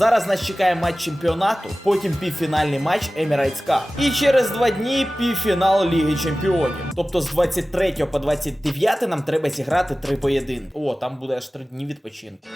Зараз нас чекає матч чемпіонату, потім півфінальний матч Emirates Cup. І через два дні півфінал Ліги Чемпіонів. Тобто з 23 по 29 нам треба зіграти три поєдинки. О, там буде аж три дні відпочинку.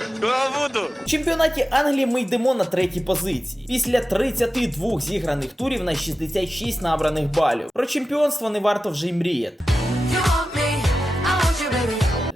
В чемпіонаті Англії ми йдемо на третій позиції. Після 32 зіграних турів на 66 набраних балів. Про чемпіонство не варто вже й мріяти.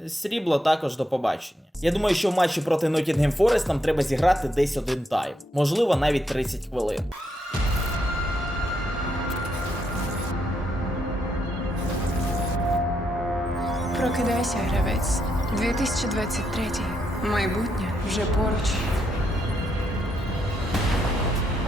Срібло також до побачення. Я думаю, що в матчі проти Nottingham Forest нам треба зіграти десь один тайм. Можливо, навіть 30 хвилин. Прокидайся, гравець. 2023. Майбутнє вже поруч.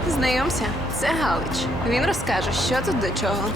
Знайомся, це Галич. Він розкаже, що тут до чого.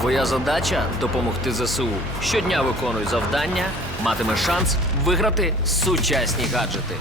Твоя задача допомогти ЗСУ. Щодня виконуй завдання, матимеш шанс виграти сучасні гаджети.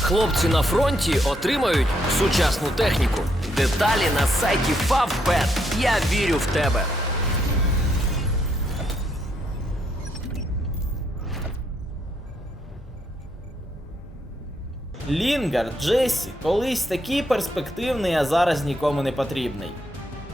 Хлопці на фронті отримають сучасну техніку. Деталі на сайті Favbet. Я вірю в тебе. Лінгард, Джесі, колись такий перспективний, а зараз нікому не потрібний.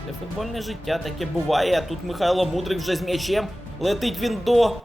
Для футбольне життя таке буває, а тут Михайло Мудрик вже з м'ячем. Летить він до.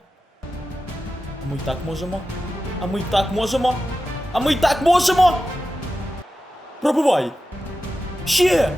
Ми й так можемо. А ми й так можемо. А ми й так можемо. Пробивай. Ще.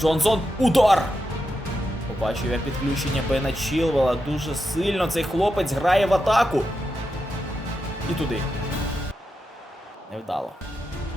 Джонсон. Удар. Побачив я підключення Бена Чілвела. Дуже сильно цей хлопець грає в атаку. І туди. Невдало.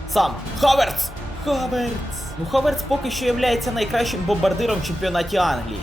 Сам. Хаверц! Хаверц! Ну Хаверц поки що є найкращим бомбардиром в чемпіонаті Англії.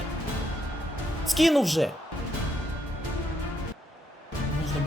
Скинув вже.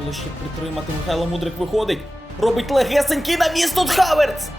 Було ще притримати. Михайло Мудрик виходить. Робить легесенький навіс тут Хаверц!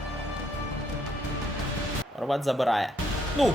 Хорват забирає. Ну,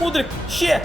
Мудрик, ще!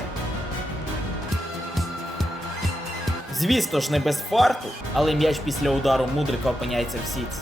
Звісно ж, не без фарту, але м'яч після удару Мудрика опиняється в сітці.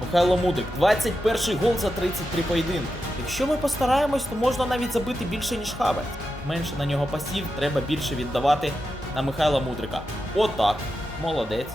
Михайло Мудрик, 21 гол за 33 поєдинки. Якщо ми постараємось, то можна навіть забити більше, ніж Хаверц. Менше на нього пасів, треба більше віддавати на Михайла Мудрика. Отак. Молодець.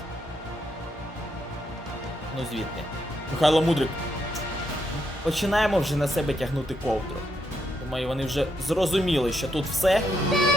Ну звідти. Михайло Мудрик. Починаємо вже на себе тягнути ковдру. Думаю, вони вже зрозуміли, що тут все.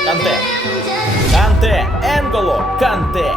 Канте. Канте! Енголо! Канте!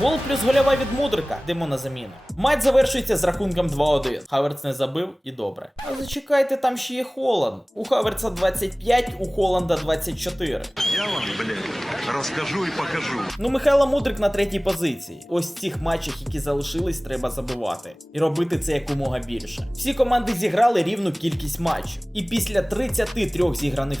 Гол плюс гольова від Мудрика. Йдемо на заміну. Матч завершується з рахунком 2-1. Хаверц не забив і добре. А зачекайте, там ще є Холланд. У Хаверца 25, у Холланда 24. Я вам, блядь, расскажу и покажу. Ну, Михайло Мудрик на третій позиції. Ось цих матчах, які залишились, треба забивати. І робити це якомога більше. Всі команди зіграли рівну кількість матчів. І після 33 зіграних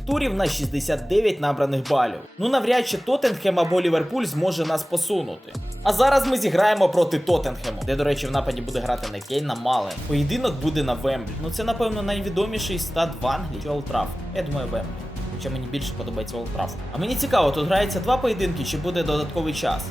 турів на 69 набраних балів. Ну навряд чи Тоттенхем або Ліверпуль зможе нас посунути. А зараз ми зіграємо проти Тоттенхему, де, до речі, в нападі буде грати не Кейн, а Мале. Поєдинок буде на Вемблі. Ну це, напевно, найвідоміший стад в Англії чи Олд Траффорд. Я думаю, Вемблі. Хоча мені більше подобається Олд Траффорд. А мені цікаво, тут грається два поєдинки, чи буде додатковий час.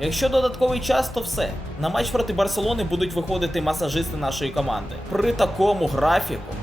Якщо додатковий час, то все. На матч проти Барселони будуть виходити масажисти нашої команди. При такому графіку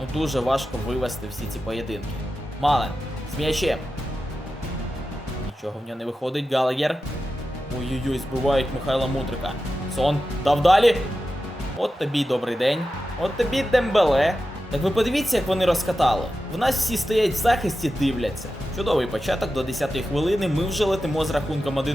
ну дуже важко вивести всі ці поєдинки. Мален, з м'ячем. Нічого в нього не виходить, Галагер. Ой-ой-ой, збивають Михайла Мудрика. Сон, дав далі. От тобі й добрий день. От тобі Дембеле. Так ви подивіться, як вони розкатали. В нас всі стоять в захисті, дивляться. Чудовий початок до 10-ї хвилини ми вже летимо з рахунком 1-0.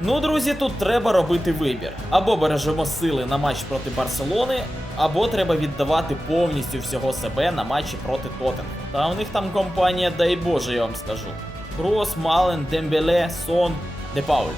Ну, друзі, тут треба робити вибір. Або бережемо сили на матч проти Барселони, або треба віддавати повністю всього себе на матчі проти Тоттен. Та у них там компанія, дай Боже, я вам скажу. Крос, Мален, Дембеле, Сон, Депауль.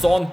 Сон.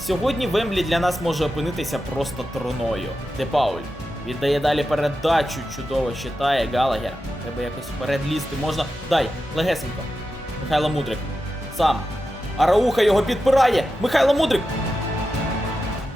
Сьогодні Вемблі для нас може опинитися просто троною. Де Пауль. Віддає далі передачу, чудово читає Галагер. Треба якось вперед лізти можна. Дай, легесенько. Михайло Мудрик. Сам. Арауха його підпирає. Михайло Мудрик.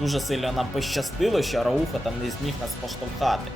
Дуже сильно нам пощастило, що Арауха там не зміг нас поштовхати.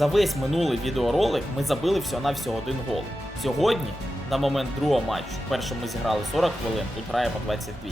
За весь минулий відеоролик ми забили всього-навсього один гол. Сьогодні, на момент другого матчу, першому ми зіграли 40 хвилин, тут грає по 22.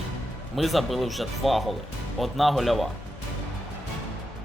Ми забили вже два голи. Одна гольова.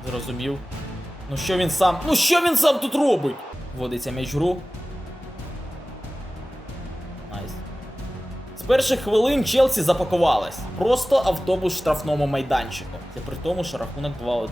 Зрозумів. Ну що він сам. Ну що він сам тут робить? Вводиться м'яч гру. Найс. З перших хвилин Челсі запакувалась. Просто автобус в штрафному майданчику. Це при тому, що рахунок 2-1.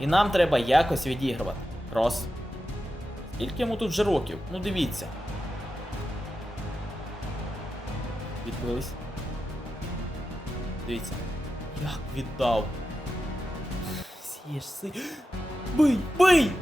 І нам треба якось відігрувати. Крос. Скільки йому тут вже років? Ну дивіться. Відбились. Дивіться. Як віддав. Сієш си. Бий! Бий!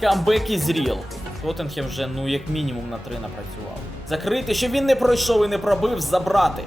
Камбек із Ріл. Тоттенхем вже, ну, як мінімум на 3 напрацював. Закрити, щоб він не пройшов і не пробив, забрати.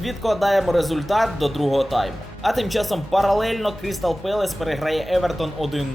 Відкладаємо результат до другого тайму. А тим часом паралельно Крістал Пелес переграє Евертон 1-0.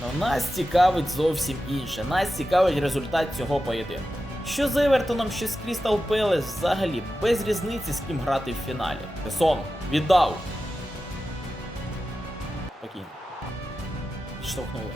Но нас цікавить зовсім інше. Нас цікавить результат цього поєдинку. Що з Евертоном, що з Крістал Пелес взагалі без різниці з ким грати в фіналі. Сон, віддав. Спокійно. Відштовхнули.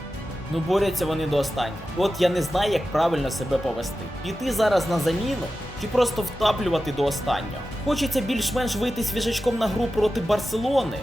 Ну борються вони до останнього. От я не знаю, як правильно себе повести. Піти зараз на заміну чи просто втаплювати до останнього. Хочеться більш-менш вийти свіжачком на гру проти Барселони.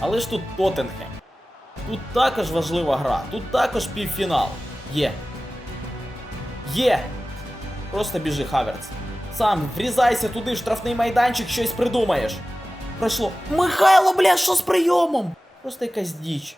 Але ж тут Тоттенхем. Тут також важлива гра, тут також півфінал. Є. Є! Просто біжи, Хаверц. Сам врізайся туди в штрафний майданчик, щось придумаєш. Пройшло. Михайло, бля, що з прийомом? Просто якась діч.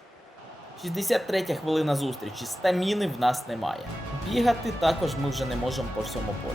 63 хвилина зустрічі. Стаміни в нас немає. Бігати також ми вже не можемо по всьому полю.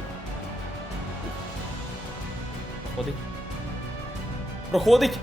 Проходить. Проходить!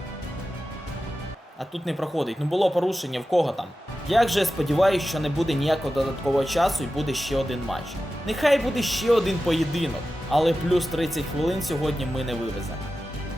А тут не проходить. Ну було порушення в кого там. Як же я сподіваюся, що не буде ніякого додаткового часу і буде ще один матч. Нехай буде ще один поєдинок, але плюс 30 хвилин сьогодні ми не вивеземо.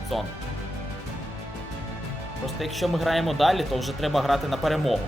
Сон. Просто якщо ми граємо далі, то вже треба грати на перемогу.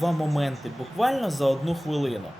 Два моменти буквально за одну хвилину.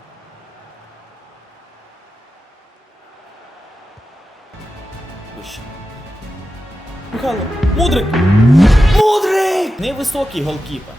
Вище. Михайло, Мудрик! Мудрик! Невисокий голкіпер.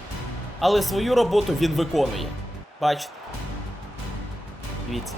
Але свою роботу він виконує. Бачите? Дивіться.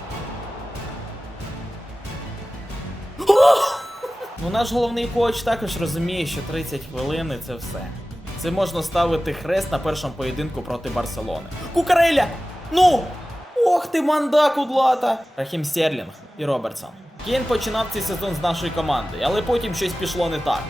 Ну, наш головний коуч також розуміє, що 30 хвилин це все. Це можна ставити хрест на першому поєдинку проти Барселони. Кукареля! Ну! Ох ти манда кудлата! Рахім Стерлінг і Робертсон. Кейн починав цей сезон з нашої команди, але потім щось пішло не так.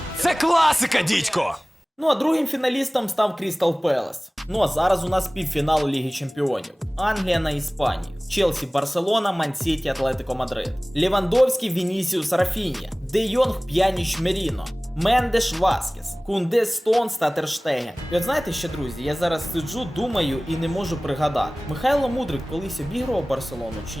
Це класика, дідько! Ну а другим фіналістом став Крістал Пелес. Ну а зараз у нас півфінал Ліги Чемпіонів. Англія на Іспанію. Челсі, Барселона, Мансіті, Атлетико Мадрид. Лівандовський, Вінісіус, Рафінія. Де Йонг, П'яніч, Меріно. Мендеш Васкес, Кунде Стоунс та Терштеген. І от знаєте що, друзі, я зараз сиджу, думаю і не можу пригадати. Михайло Мудрик колись обігрував Барселону чи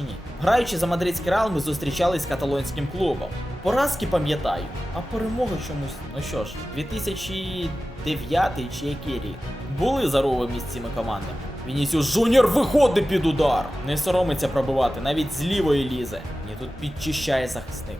ні? Граючи за мадридський Реал, ми зустрічались з каталонським клубом. Поразки пам'ятаю, а перемоги чомусь. Ну що ж, 2009 чи який рік? Були заровими з цими командами. Вінісіус Жуніор виходить під удар. Не соромиться пробивати, навіть з лівої лізе. Ні, тут підчищає захисник.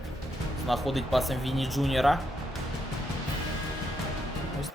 Знаходить пасом Віні Джуніора.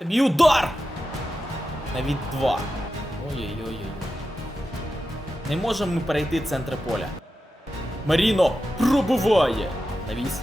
І удар! Навіть два. Ой-ой-ой. Не можемо ми перейти центр поля. Маріно пробиває! Навіс.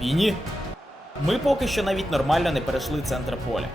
Віні. Ми поки що навіть нормально не перейшли центр поля.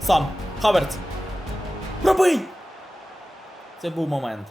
Сам. Хаверц. Пробий! Це був момент.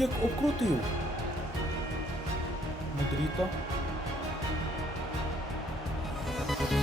Як обкрутив. Мудріто.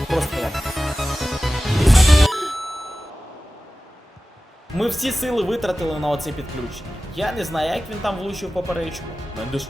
Просто як. Ми всі сили витратили на оце підключення. Я не знаю, як він там влучив поперечку. Мендеш.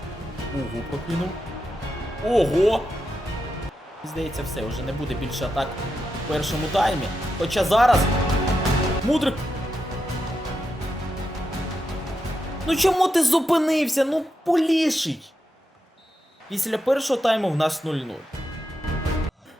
Ого, прокинув. Ого! Здається, все, вже не буде більше атак в першому таймі. Хоча зараз. Мудрик. Ну чому ти зупинився? Ну полішить. Після першого тайму в нас 0-0.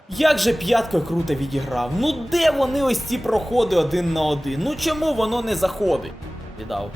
Як же п'ятка круто відіграв? Ну де вони ось ці проходи один на один? Ну чому воно не заходить? Віддав.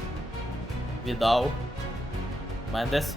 Віддав. Мендес.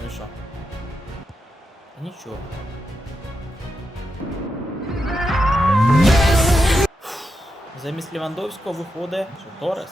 Ну і що? Нічого. Замість Лівандовського виходить Торес.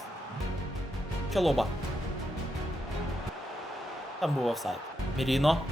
Чолоба. Там був офсайд. Міріно.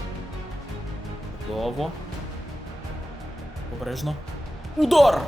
Чудово. Обережно. Удар!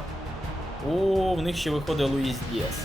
О, в них ще виходить Луїс Діас.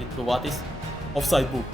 Відбиватись. Офсайд був.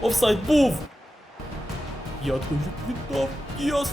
Офсайд був! Я тобі віддав Діас.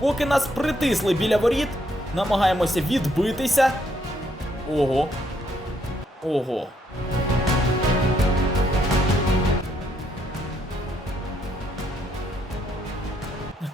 Поки нас притисли біля воріт, намагаємося відбитися. Ого. Ого.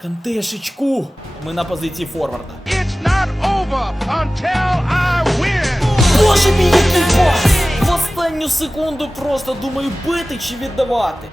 На кантешечку. Ми на позиції форварда. It's not over until I win. Боже мій який! В останню секунду просто думаю бити чи віддавати.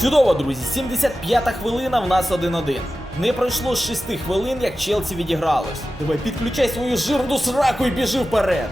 Чудово, друзі, 75-та хвилина в нас 1-1. Не пройшло 6 хвилин, як Челсі відігралось. Давай підключай свою жирну сраку і біжи вперед.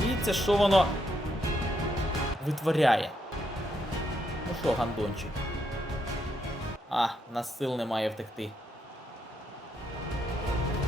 Дивіться, що воно витворяє. Ну що, гандончик? А, нас сил немає втекти.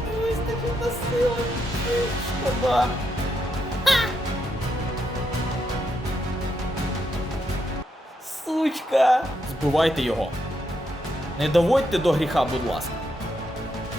Не вистачить на сили. Шкода. Сучка! Збивайте його. Не доводьте до гріха, будь ласка.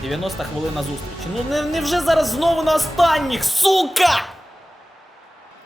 90 хвилина зустрічі. Ну не, не вже зараз знову на останніх, сука!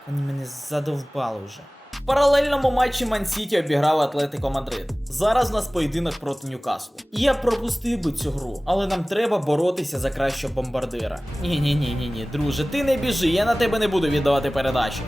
Вони мене задовбали вже. Паралельному матчі Ман-Сіті обіграв Атлетико Мадрид. Зараз у нас поєдинок проти Ньюкаслу. І я пропустив би цю гру, але нам треба боротися за кращого бомбардира. Ні, ні, ні, ні, ні, друже, ти не біжи, я на тебе не буду віддавати передачі.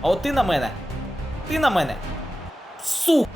А от ти на мене. Ти на мене. Су.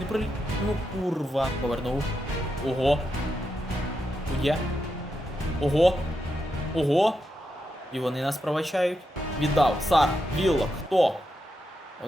Не пролі... Ну курва. Повернув. Ого. Є. Ого. Ого. І вони нас провачають. Віддав. Сар, Віллок, хто?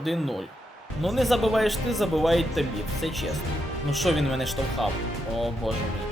1-0. Ну не забиваєш ти, забивають тобі. Все чесно. Ну що він мене штовхав? О боже мій.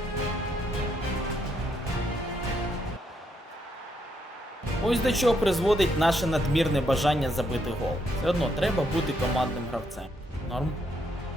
Ось до чого призводить наше надмірне бажання забити гол. Все одно треба бути командним гравцем. Норм?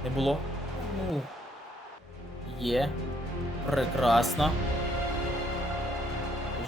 Не було? Ну. Є. Прекрасно.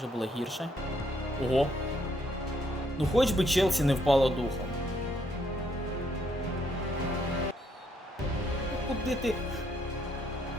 Вже було гірше. Ого. Ну хоч би Челсі не впало духом. Ну, Куди ти?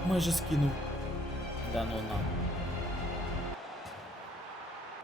Майже скинув. Да ну на.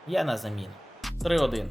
Я на заміну. 3-1.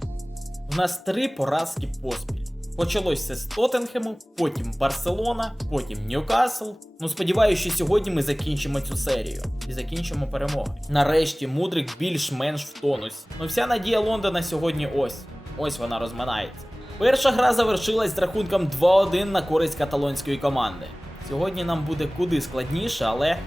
У нас три поразки поспіль. Почалось все з Тоттенхему, потім Барселона, потім Ньюкасл. Ну сподіваюся, що сьогодні ми закінчимо цю серію і закінчимо перемоги. Нарешті Мудрик більш-менш в тонусі. Ну вся надія Лондона сьогодні ось. Ось вона розминається. Перша гра завершилась з рахунком 2-1 на користь каталонської команди. Сьогодні нам буде куди складніше, але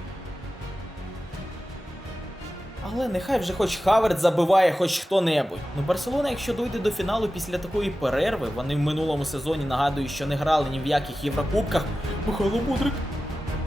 але нехай вже хоч Хаверт забиває хоч хто-небудь. Ну Барселона, якщо дойде до фіналу після такої перерви, вони в минулому сезоні нагадую, що не грали ні в яких Єврокубках. Михайло Мудрик.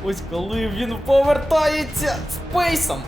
Ось коли він повертається з пейсом.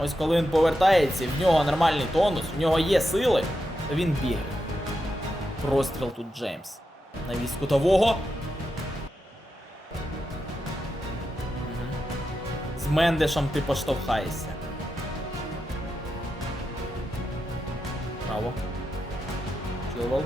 Ось коли він повертається, в нього нормальний тонус, в нього є сили, то він бігає. Простріл тут Джеймс. На Навіс кутового. З Мендешем ти поштовхаєшся. Право. Чилвел.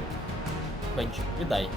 Бенчик, віддай.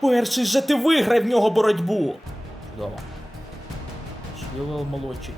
Перший же ти виграй в нього боротьбу! Чудово. Чилвел молодчик.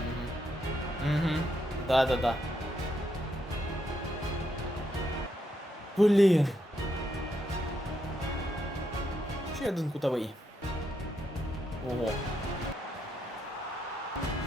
Угу. Угу. Да-да-да. Блін. Ще один кутовий. Ого.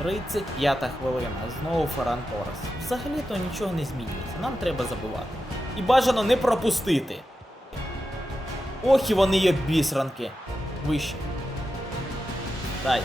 35 хвилина. Знову Ферран Торрес. Взагалі-то нічого не змінюється. Нам треба забивати. І бажано не пропустити. Ох і вони є бісранки. Вище. Дай.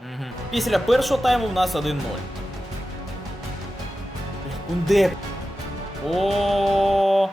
Угу. Після першого тайму в нас 1-0. Кунде. О,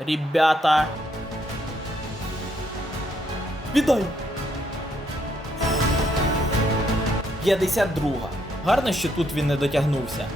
ребята. Віддай. 52. Гарно, що тут він не дотягнувся.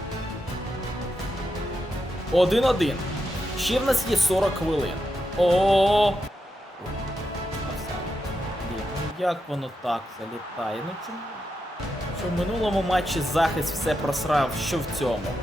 1-1. Ще в нас є 40 хвилин. О. Як воно так залітає? Ну чому? Що в минулому матчі захист все просрав, що в цьому?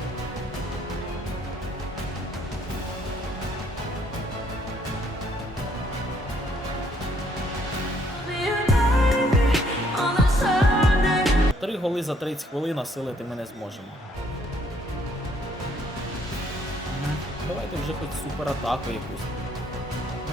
Голи за 30 хвилин осилити ми не зможемо. Давайте вже хоч суператаку якусь.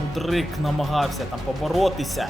Ну, Дрик намагався там поборотися.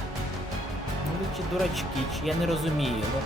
Ну чи дурачки, чи я не розумію. Ну.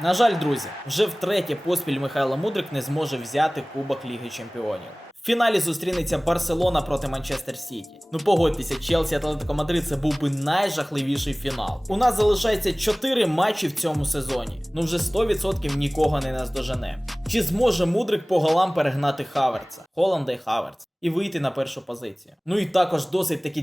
На жаль, друзі, вже втретє поспіль Михайло Мудрик не зможе взяти Кубок Ліги Чемпіонів. Фіналі зустрінеться Барселона проти Манчестер Сіті. Ну погодьтеся, Челсі Атлетико Мадрид це був би найжахливіший фінал. У нас залишається 4 матчі в цьому сезоні. Ну вже 100% нікого не наздожене. Чи зможе Мудрик по голам перегнати Хаверца, Холланда і Хаверц і вийти на першу позицію? Ну і також досить таки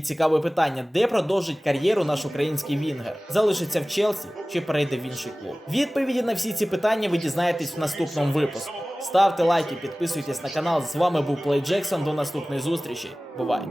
цікаве питання: де продовжить кар'єру наш український Вінгер? Залишиться в Челсі чи перейде в інший клуб? Відповіді на всі ці питання ви дізнаєтесь в наступному випуску. Ставте лайки, підписуйтесь на канал. З вами був Плей Джексон. До наступної зустрічі. Бувайте!